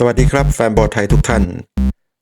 สวัสดีครับแฟนบอลไทยทุกท่าน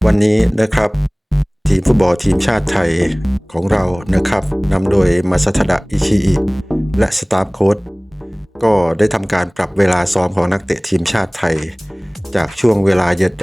วันนี้นะครับ ทีมฟุตบอลทีมชาติไทยของเรานะครับนำโดยมาซาทดะอิชิอิและสตาฟโค้ดก็ได้ทำการปรับเวลาซ้อมของนักเตะทีมชาติไทย จากช่วงเวลาเย็น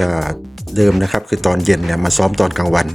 เดิมนะครับ คือตอนเย็นเนี่ยมาซ้อมตอนกลางวัน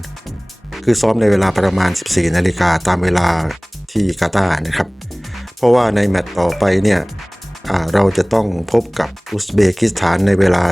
คือซ้อมในเวลาประมาณ 14 นาฬิกาตามเวลาที่กาตาร์นะครับ เพราะว่าในแมตต์ต่อไปเนี่ยเราจะต้องพบกับอุซเบกิสถานในเวลา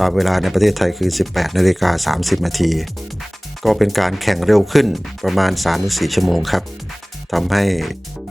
ตามเวลาในประเทศไทยคือ 18นาฬิกา30 นาที ก็เป็นการแข่งเร็วขึ้นประมาณ 3-4 ชั่วโมงครับทำให้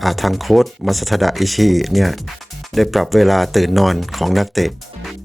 อาทางโค้ชมาสทดะอิชิเนี่ยได้ปรับเวลาตื่นนอนของนักเตะ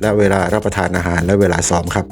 และเวลารับประทานอาหารและเวลาซ้อมครับ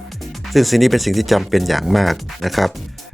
ซึ่งสิ่งนี้เป็นสิ่งที่จำเป็นอย่างมากนะครับ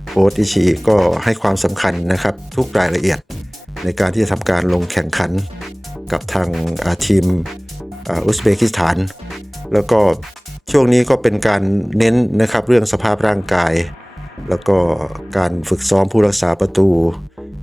โค้ชอิชิก็ให้ความสำคัญนะครับทุกรายละเอียดในการที่จะทำการลงแข่งขันกับทางทีมอุซเบกิสถาน แล้วก็ ช่วงนี้ก็เป็นการเน้นนะครับเรื่องสภาพร่างกาย แล้วก็การฝึกซ้อมผู้รักษาประตู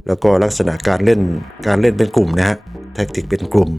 แล้วก็ลักษณะการเล่นการเล่นเป็นกลุ่มนะฮะแทคติกเป็นกลุ่ม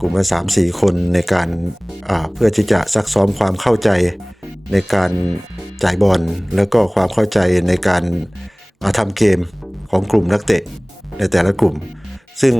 กลุ่มละสามสี่คนในการเพื่อที่จะซักซ้อมความเข้าใจในการจ่ายบอลแล้วก็ความเข้าใจในการาทำเกมของกลุ่มนักเตะในแต่ละกลุ่ม ซึ่ง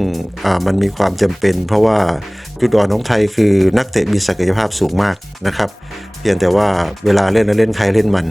มันมีความจำเป็น เพราะว่าจุดอ่อนของไทยคือนักเตะมีศักยภาพสูงมากนะครับ เพียงแต่ว่าเวลาเล่นแล้วเล่นใครเล่นมัน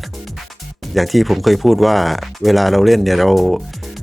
อย่างที่ผมเคยพูดว่าเวลาเราเล่นเนี่ยเรา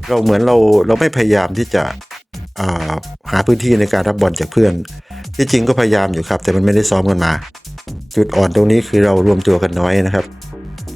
เราเหมือนเราเราไม่พยายามที่จะาหาพื้นที่ในการรับบอลจากเพื่อน ที่จริงก็พยายามอยู่ครับ แต่มันไม่ได้ซ้อมกันมา จุดอ่อนตรงนี้คือเรารวมตัวกันน้อยนะครับ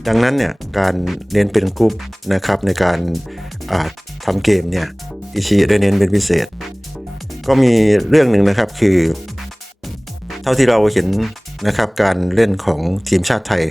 ดังนั้นเนี่ยการเน้นเป็นกรุ๊ปนะครับในการ อ่าทำเกมเนี่ยอิชิได้เน้นเป็นพิเศษ ก็มีเรื่องหนึ่งนะครับคือ เท่าที่เราเห็นนะครับการเล่นของทีมชาติไทย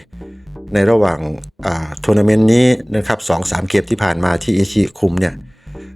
ในระหว่างอ่าทัวร์นาเมนต์นี้นะครับสองสามเกมที่ผ่านมาที่อิชิคุมเนี่ย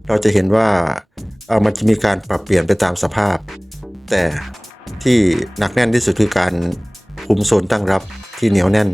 เราจะเห็นว่าอ่ามันจะมีการปรับเปลี่ยนไปตามสภาพ แต่ที่หนักแน่นที่สุดคือการคุมโซนตั้งรับที่เหนียวแน่น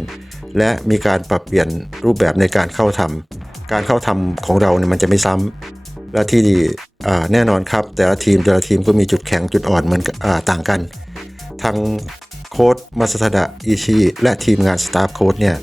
และมีการปรับเปลี่ยนรูปแบบในการเข้าทำการเข้าทำของเราเนี่ยมันจะไม่ซ้ำและที่อ่าแน่นอนครับ แต่ละทีมแต่ละทีมก็มีจุดแข็งจุดอ่อนเหมือนต่างกันทางโค้ดมาสตดะอิชิและทีมงานสตาฟโค้ดเนี่ย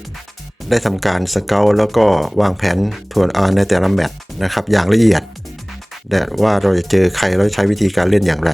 ได้ทำการสเกลแล้วก็วางแผนทวนอาในแต่ละแมตช์นะครับอย่างละเอียดแต่ว่าเราจะเจอใครเราใช้วิธีการเล่นอย่างไร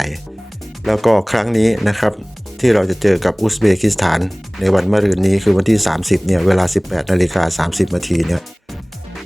แล้วก็ครั้งนี้นะครับ ที่เราจะเจอกับอุซเบกิสถาน ในวันมะรืนนี้คือวันที่ 30 เนี่ย เวลา 18นาฬิกา30นาทีเนี่ย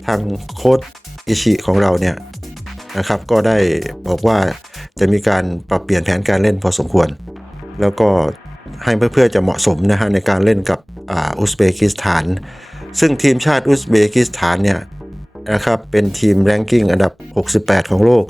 ทางโค้ดอิชิของเราเนี่ยนะครับก็ได้บอกว่าจะมีการปรับเปลี่ยนแผนการเล่นพอสมควร แล้วก็ให้เพื่อๆจะเหมาะสมนะฮะในการเล่นกับอ,อุซเบกิสถาน ซึ่งทีมชาติอุซเบกิสถานเนี่ยนะครับเป็นทีมแรงกิ้งอันดับ 68 ของโลก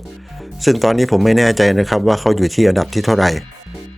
ซึ่งตอนนี้ผมไม่แน่ใจนะครับว่าเขาอยู่ที่อันดับที่เท่าไหร่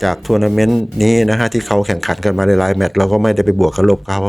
จากทัวร์นาเมนต์นี้นะฮะที่เขาแข่งขันกันมาหลายแมตช์เราก็ไม่ได้ไปบวกกับลบเขา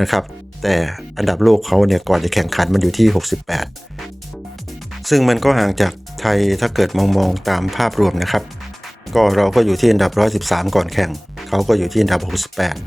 นะครับ แต่อันดับโลกเขาเนี่ยก่อนจะแข่งขันมันอยู่ที่ 68 ซึ่งมันก็ห่างจากไทยถ้าเกิดมองมองตามภาพรวมนะครับ ก็เราก็อยู่ที่อันดับ 113 ก่อนแข่ง เขาก็อยู่ที่อันดับ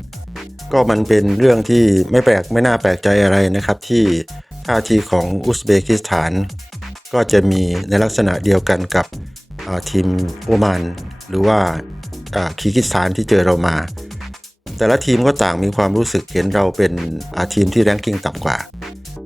68 ก็มันเป็นเรื่องที่ไม่แปลกไม่น่าแปลกใจอะไรนะครับ ที่ท่าทีของอุซเบกิสถาน ก็จะมีในลักษณะเดียวกันกับทีมโอมานหรือว่า คีกิสถานที่เจอเรามา แต่ละทีมก็ต่างมีความรู้สึกเห็นเราเป็นอาทีมที่แรงกิ้งต่ำกว่า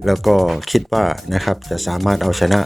แล้วก็คิดว่านะครับจะสามารถเอาชนะ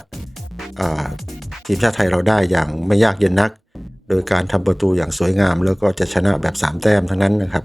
ทีมชาติไทยเราได้อย่างไม่ยากเย็นนัก โดยการทำประตูอย่างสวยงาม แล้วก็จะชนะแบบ 3 แต้มทั้งนั้นนะครับ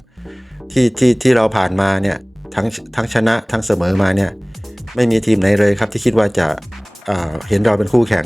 ที่ที่ที่เราผ่านมาเนี่ยทั้งทั้งชนะทั้งเสมอมาเนี่ยไม่มีทีมไหนเลยครับที่คิดว่าจะาเห็นเราเป็นคู่แข่ง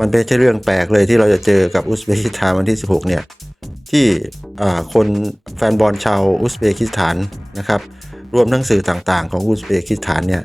มันเป็นใช่เรื่องแปลกเลยที่เราจะเจอกับอุซเบกิสถานวันที่ 16 เนี่ย ที่คนแฟนบอลชาวอุซเบกิสถานนะครับ รวมทั้งสื่อต่างๆ ของอุซเบกิสถานเนี่ย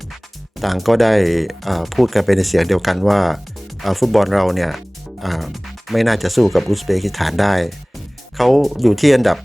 ต่างก็ได้พูดกันไปในเสียงเดียวกันว่าฟุตบอลเราเนี่ยไม่น่าจะสู้กับอุซเบกิสถานได้ เขาอยู่ที่อันดับ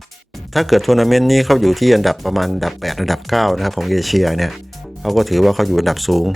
ถ้าเกิดทัวร์นาเมนต์นี้เขาอยู่ที่อันดับประมาณอันดับ 8 อันดับ 9 นะครับของเอเชียเนี่ยเขาก็ถือว่าเขาอยู่อันดับสูง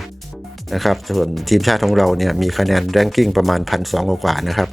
นะครับส่วนทีมชาติของเราเนี่ยมีคะแนนแรงกิ้งประมาณพันสองกว่านะครับ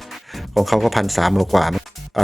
ของเขาก็พันสามกว่า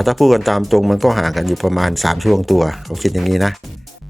ถ้าพูดกันตามตรงมันก็ห่างกันอยู่ประมาณ 3 ช่วงตัวเขาคิดอย่างนี้นะ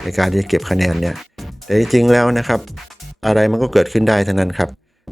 ในการที่เก็บคะแนนเนี่ยแต่จริงๆแล้วนะครับ อะไรมันก็เกิดขึ้นได้ทั้งนั้นครับ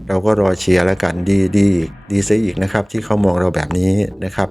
เราก็รอเชียร์แล้วกันดีดีดีซะอีกนะครับ ที่เขามองเราแบบนี้นะครับ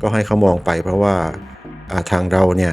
ก็ให้เขามองไปเพราะว่าทางเราเนี่ย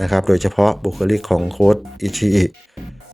นะครับ โดยเฉพาะบุคลิกของโค้ชอิชิอิ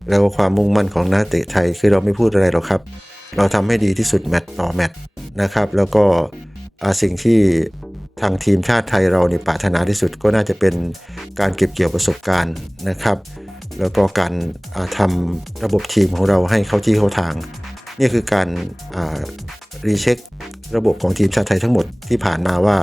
แล้วก็ความมุ่งมั่นของนักเตะไทยคือเราไม่พูดอะไรหรอกครับ เราทำให้ดีที่สุดแมตต์ต่อแมตต์นะครับ แล้วก็สิ่งที่ ทางทีมชาติไทยเราในี่ปรารถนาที่สุดก็น่าจะเป็นการเก็บเกี่ยวประสบการณ์นะครับ แล้วก็การาทำระบบทีมของเราให้เข้าที่เข้าทาง นี่คือการรีเช็คระบบของทีมชาติไทยทั้งหมดที่ผ่านมาว่า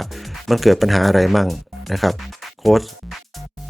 มันเกิดปัญหาอะไรมั่งนะครับ โค้ช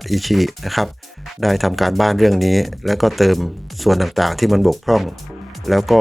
อิชินะครับ ได้ทำการบ้านเรื่องนี้ แล้วก็เติมส่วนต่างๆที่มันบกพร่อง แล้วก็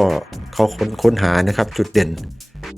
เขาค้นค้นหานะครับจุดเด่น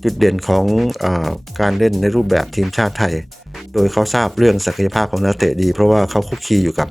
จุดเด่นของอการเล่นในรูปแบบทีมชาติไทย โดยเขาทราบเรื่องศักยภาพของนักเตะดี เพราะว่าเขาคุกคีอยู่กับ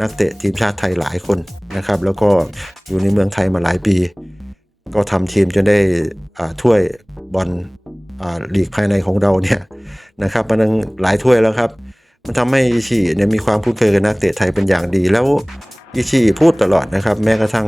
นักเตะทีมชาติไทยหลายคนนะครับ แล้วก็อยู่ในเมืองไทยมาหลายปี ก็ทำทีมจนได้ถ้วยบอลอ่าลีกภายในของเราเนี่ยนะครับมันยังหลายถ้วยแล้วครับ มันทำให้อิชิเนี่ยมีความคุ้นเคยกับนักเตะไทยเป็นอย่างดีแล้ว อิชิพูดตลอดนะครับ แม้กระทั่ง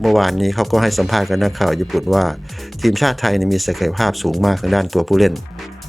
เมื่อวานนี้เขาก็ให้สัมภาษณ์กับนักข่าวญี่ปุ่นว่า ทีมชาติไทยมีศักยภาพสูงมากทางด้านตัวผู้เล่น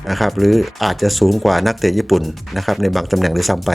นะครับ หรืออาจจะสูงกว่านักเตะญี่ปุ่นนะครับในบางตำแหน่งด้วยซ้ำไป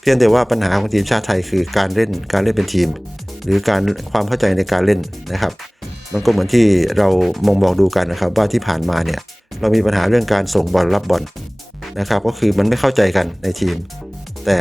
เพียงแต่ว่าปัญหาของทีมชาติไทยคือการเล่นการเล่นเป็นทีม หรือการความเข้าใจในการเล่นนะครับ มันก็เหมือนที่เรามองมองดูกันนะครับ ว่าที่ผ่านมาเนี่ยเรามีปัญหาเรื่องการส่งบอลรับบอลนะครับ ก็คือมันไม่เข้าใจกันในทีม แต่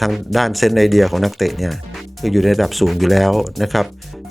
ทางด้านเซนไอเดียของนักเตะเนี่ยคืออยู่ในระดับสูงอยู่แล้วนะครับ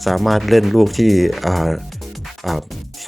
สามารถเล่นลูกที่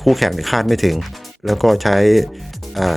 คู่แข่งคาดไม่ถึง แล้วก็ใช้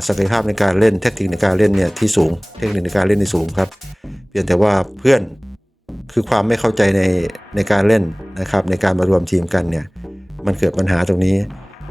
ศักยภาพในการเล่นเทคนิคในการเล่นเนี่ยที่สูง เทคนิคในการเล่นที่สูงครับ เพียงแต่ว่าเพื่อนคือความไม่เข้าใจในในการเล่นนะครับ ในการมารวมทีมกันเนี่ยมันเกิดปัญหาตรงนี้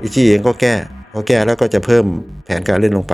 อิชิเองก็แก้ก็แก้แล้วก็จะเพิ่มแผนการเล่นลงไป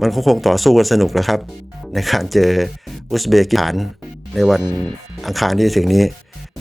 มันคงคงต่อสู้กันสนุกแล้วครับ ในการเจออุซเบกิสถานในวันอังคารที่ถึงนี้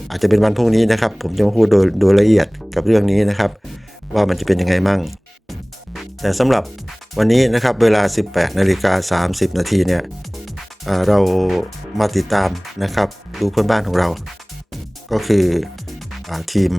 อาจจะเป็นวันพรุ่งนี้นะครับ ผมจะมาพูดโดยโดยละเอียดกับเรื่องนี้นะครับ ว่ามันจะเป็นยังไงมั่ง แต่สำหรับวันนี้นะครับเวลา 18นาฬิกา30 นาทีเนี่ยเรามาติดตามนะครับดูเพื่อนบ้านของเรา ก็คืออทีม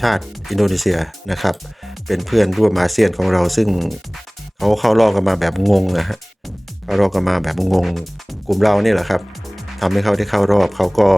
ชาติอินโดนีเซียนะครับ เป็นเพื่อนร่วมอาเซียนของเราซึ่ง เขาเข้ารอบกันมาแบบงงนะฮะเข้ารอบกันมาแบบงงกลุ่มเรานี่แหละครับทำให้เขาได้เข้ารอบเขาก็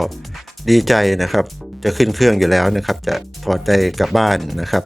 ดีใจนะครับ จะขึ้นเครื่องอยู่แล้วนะครับ จะถอดใจกลับบ้านนะครับ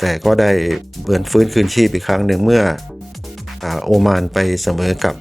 แต่ก็ได้เหมือนฟื้นคืนชีพอีกครั้งหนึ่งเมื่ออโอมานไปเสมอกับ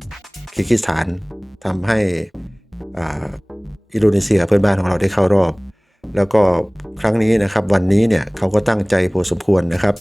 คิร์กิสถานทำให้อินโดนีเซียเพื่อนบ้านของเราได้เข้ารอบ แล้วก็ครั้งนี้นะครับวันนี้เนี่ยเขาก็ตั้งใจพอสมควรนะครับ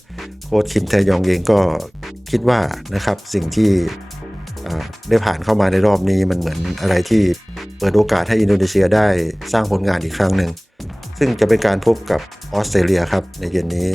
โค้ชคิมแทยองเองก็ คิดว่านะครับสิ่งที่ได้ผ่านเข้ามาในรอบนี้มันเหมือนอะไรที่เปิดโอกาสให้อินโดนีเซียได้สร้างผลงานอีกครั้งหนึ่ง ซึ่งจะเป็นการพบกับออสเตรเลียครับในเย็นนี้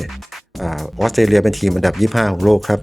อออสเตรเลียเป็นทีมอันดับ 25 ของโลกครับ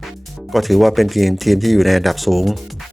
ก็ถือว่าเป็นทีมทีมที่อยู่ในอันดับสูง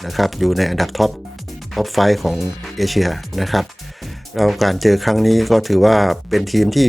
นะครับ อยู่ในอันดับท็อปท็อปไฟของเอเชียนะครับ เราการเจอครั้งนี้ก็ถือว่าเป็นทีมที่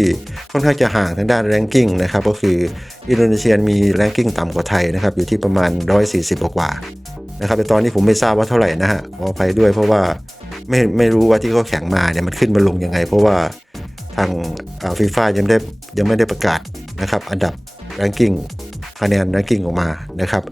ค่อนข้างจะห่างทางด้านแรงกิ้งนะครับก็คืออินโดนีเซียมีแรงกิ้งต่ำกว่าไทยนะครับอยู่ที่ประมาณ 140 กว่านะครับแต่ตอนนี้ผมไม่ทราบว่าเท่าไหร่นะฮะขออภัยด้วยเพราะว่าไม่ไม่รู้ว่าที่เขาแข่งมาเนี่ยมันขึ้นมาลงยังไง เพราะว่าทางฟีฟ่ายังได้ยังไม่ได้ประกาศนะครับอันดับแรงกิ้งคะแนนแรงกิ้งออกมานะครับ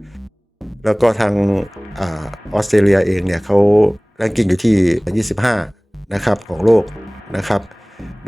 แล้วก็ทางอออสเตรเลียเองเนี่ยเขาแรงกิ้งอยู่ที่ 25 นะครับของโลกนะครับ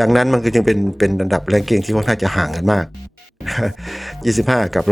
ดังนั้นมันก็จึงเป็นเป็นอันดับแรงกิ้งที่ค่อนข้างจะห่างกันมาก 25 กับ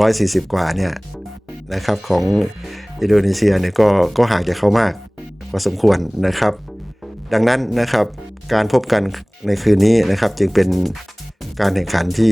140 กว่าเนี่ยนะครับของอินโดนีเซียเนี่ยก็ก็ห่างจากเขามากพอสมควรนะครับ ดังนั้นนะครับการพบกันในคืนนี้นะครับจึงเป็นการแข่งขันที่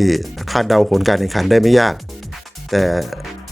คาดเดาผลการแข่งขันได้ไม่ยาก แต่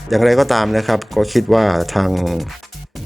อย่างไรก็ตามนะครับ ก็คิดว่าทาง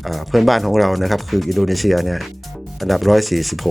เอ่อเพื่อนบ้านของเรานะครับ คืออินโดนีเซียเนี่ย อันดับ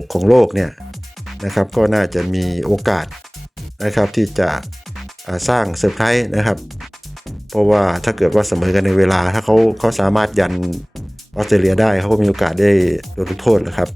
146 ของโลกเนี่ยนะครับก็น่าจะมีโอกาสนะครับที่จะสร้างเซอร์ไพรส์นะครับ เพราะว่าถ้าเกิดว่าเสมอกันในเวลา ถ้าเขาเขาสามารถยันออสเตรเลียได้เขาก็มีโอกาสได้โดนลูกโทษนะครับ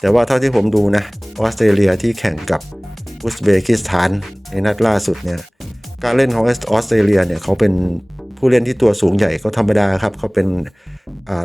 แต่ว่าเท่าที่ผมดูนะออสเตรเลียที่แข่งกับอุซเบกิสถานในนัดล่าสุดเนี่ยการเล่นของออสเตรเลียเนี่ยเขาเป็นผู้เล่นที่ตัวสูงใหญ่เขาธรรมดาครับเขาเป็น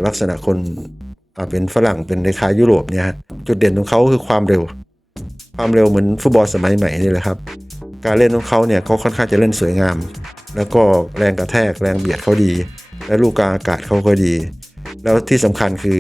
ลักษณะคน เป็นฝรั่งเป็นในคายยุโรปเนี่ยจุดเด่นของเขาคือความเร็ว ความเร็วเหมือนฟุตบอลสมัยใหม่นี่แหละครับ การเล่นของเขาเนี่ยเขาค่อนข้างจะเล่นสวยงาม แล้วก็แรงกระแทกแรงเบียดเขาดี และลูกกลางอากาศเขาก็ดี แล้วที่สำคัญคือ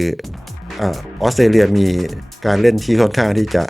ออสเตรเลียมีการเล่นที่ค่อนข้างที่จะ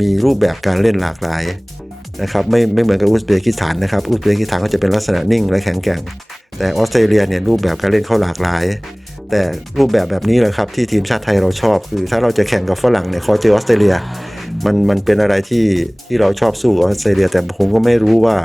มีรูปแบบการเล่นหลากหลายนะครับไม่ไม่เหมือนกับอุซเบกิสถานนะครับอุซเบกิสถานก็จะเป็นลักษณะนิ่งและแข็งแกร่ง แต่ออสเตรเลียเนี่ยรูปแบบการเล่นเขาหลากหลาย แต่รูปแบบแบบนี้แหละครับที่ทีมชาติไทยเราชอบ คือถ้าเราจะแข่งกับฝรั่งเนี่ยเขอเจอออสเตรเลีย มันมันเป็นอะไรที่ที่เราชอบสู้ออสเตรเลีย แต่ผมก็ไม่รู้ว่า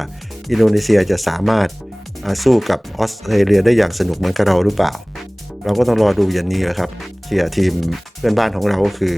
อินโดนีเซียจะสามารถสู้กับออสเตรเลียได้อย่างสนุกเหมือนกับเราหรือเปล่า เราก็ต้องรอดูอย่างนี้แหละครับเชียร์ทีมเพื่อนบ้านของเราก็คือ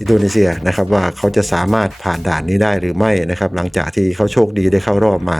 อินโดนีเซียนะครับว่าเขาจะสามารถผ่านด่านนี้ได้หรือไม่นะครับหลังจากที่เขาโชคดีได้เข้ารอบมา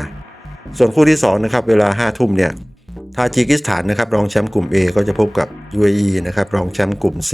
ส่วนคู่ที่2นะครับเวลา5ทุ่มเนี่ย ทาจิกิสถานนะครับรองแชมป์กลุ่ม A ก็จะพบกับ UAE นะครับรองแชมป์กลุ่ม C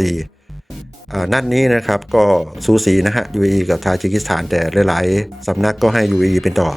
นัดนี้นะครับก็สูสีนะฮะ UAE กับทาจิกิสถานแต่หลายๆสำนักก็ให้ UAE เป็นต่อ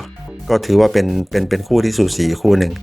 ก็ถือว่าเป็นเป็นเป็นคู่ที่สูสีคู่หนึ่ง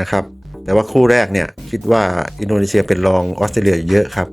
นะครับแต่ว่าคู่แรกเนี่ยคิดว่าอินโดนีเซียเป็นรองออสเตรเลียเยอะครับ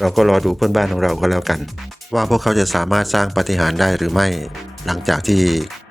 เราก็รอดูเพื่อนบ้านของเราก็แล้วกัน ว่าพวกเขาจะสามารถสร้างปาฏิหาริย์ได้หรือไม่หลังจากที่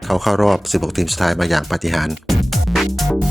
เขาเข้ารอบ 16 ทีมสุดท้ายมาอย่างปาฏิหาริย์